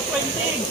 Ah, 20.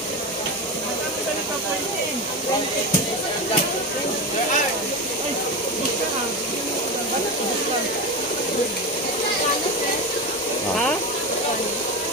Magkano ganito, 20? Ay, ubus ka na. Ubus ka. Ha?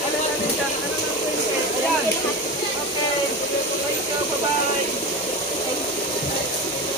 Ano, ano dyan? Ano ng 20? Ayan. Okay. Thank you. Bye-bye.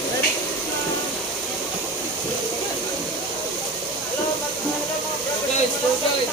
Merry Christmas. Hello, mag- hello, mga brothers. Guys, go guys.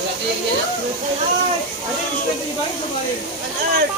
Malaki yung niya. Ano yung gusto ng ibang sumali? An art!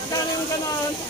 Magkano yung ganon? 25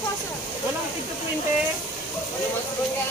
po, sir. Walang tigto 20?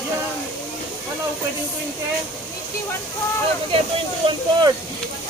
Yan. Ano, pwedeng 20? 51 po. Oh, sige, 21 fourth.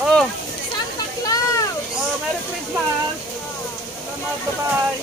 Oh, Santa Claus. oh, Merry Christmas! Salamat, bye-bye!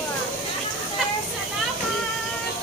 Salamat.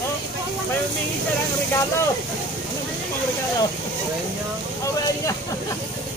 Oh, may humingi siya regalo. Ano gusto mong regalo? Oh, well, nga.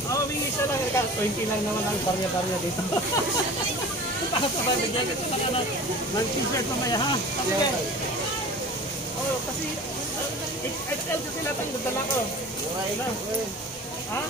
Oh, humingi siya ng regalo. 20 lang naman ang barya-barya dito. Baka sabay bigyan kita ng ano, ng t-shirt mamaya, ha? Oh, kasi XL kasi lahat ang dadala ko. Ano? Ha?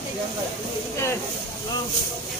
Sige. Oh,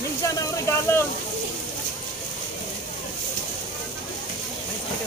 minsan ang regalo.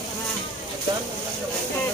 Na. Okay.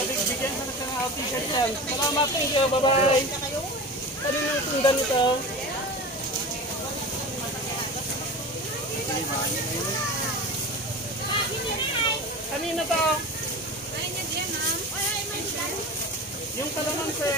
Eh, bigyan na siya ng t-shirt. Salamat, thank you. Bye-bye. Kanina yung tundan ito. Kanina to. Yung talaman sir.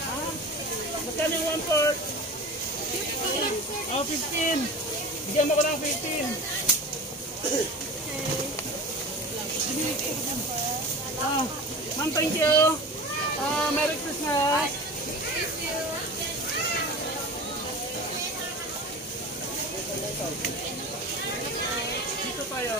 Ha? Magkano yung one fourth? Oh, 15. Bigyan mo ko ng 15. Ah, ma'am, thank you. Ah, Merry Christmas. Dito tayo.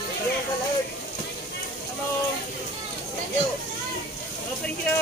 Hello. Oh, thank you.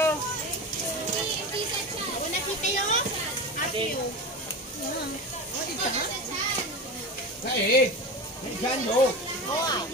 Ako nakita yun? Ate yun. Hey, may ganyo. Wow.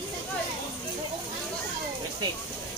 Restik. Ganyan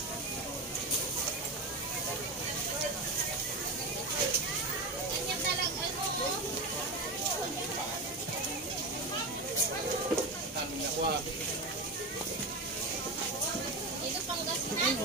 Dito Pangasinan.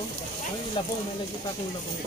Ay, labong. May lagi pa akong labong.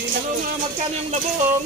Hello nga, magkano yung labong?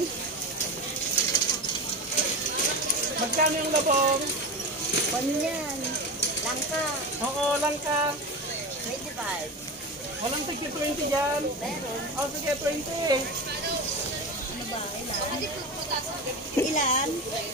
Magkano yung labong? Panyan. Langka. Oo, lang ka. 25. Walang tigil 20 dyan. Meron. O, sige, 20. Ano? Ilan?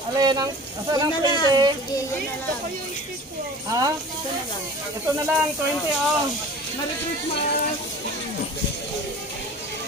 Alin, ang, Yan ang na lang. 20? Sige, yan na lang. Ha? Ito na lang. Ito na lang, 20 oh. Merry Christmas.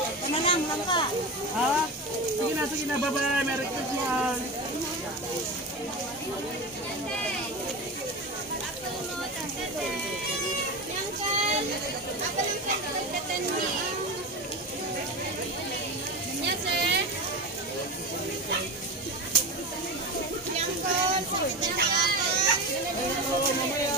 Ito na lang, langka. Ha? Sige na, sige na, bye-bye. Merry Christmas.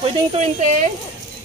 Pwedeng 20?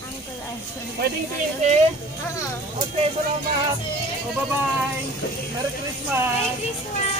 Uncle Ice. Pwedeng 20? Okay, salamat. O, bye-bye. Merry Christmas. Christmas.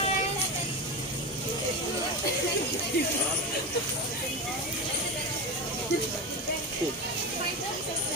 Magkano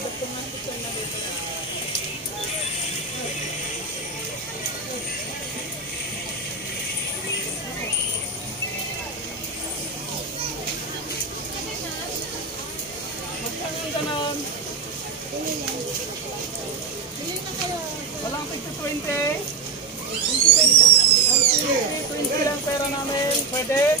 20 lang.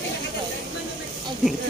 20 lang pera namin. Pwede?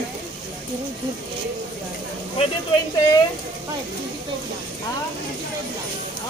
Pwede 20? Five, hindi pwede lang. Ha?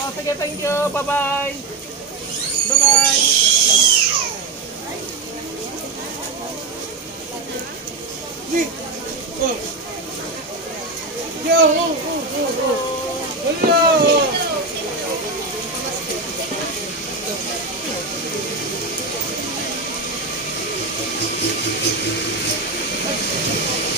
Oh, sige, thank you. Bye-bye. Bye-bye. Yo, oh, oh, oh, oh. Hello.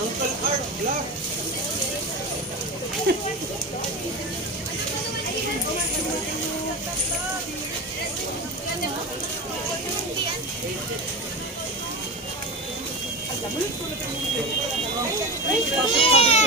Uncle Art, vlog. Pasok na dito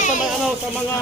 sa mga, ano, sa mga...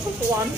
One.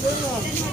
Kulang,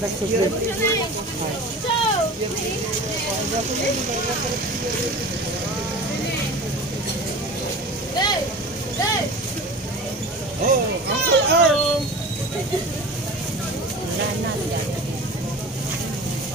Next to Oh, Uncle Art.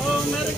Oh, Christmas!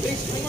Christmas.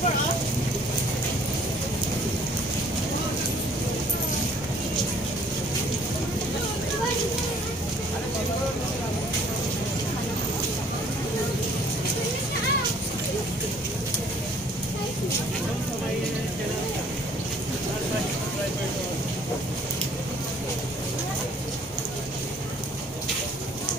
Bye-bye!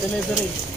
Delivery.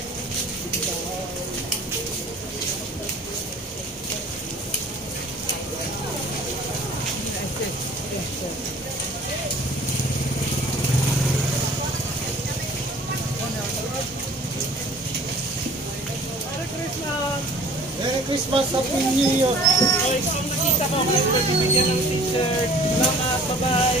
Merry Christmas, Happy New Year. Okay, kung nakita ko, may magbibigyan ng t-shirt. Salamat, bye-bye!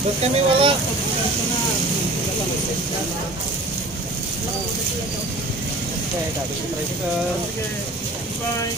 Ba't kami wala? Okay, tapos yung tricycle. Okay, bye!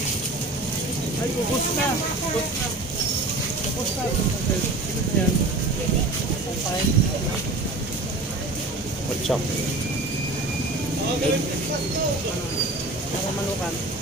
Ay, ubos na! Ubos na! Ubos na! Yan. Okay. Ocho. Para manukan.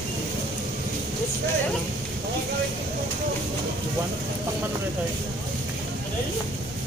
Buwan, pang manu na tayo.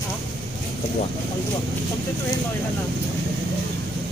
Ha? Kadua. Pang duwa. Pag tituhin mo, ilan na?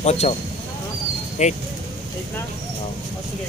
Ocho. Eight. Eight na? Oh. O sige.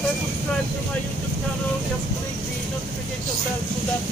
Subscribe to my YouTube channel, just click the notification bell so that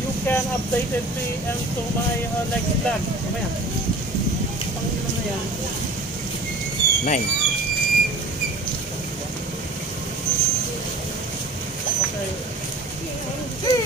you can update me and to my uh, next vlog. Mamaya. Pang ilan na yan? Nine.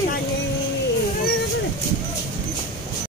何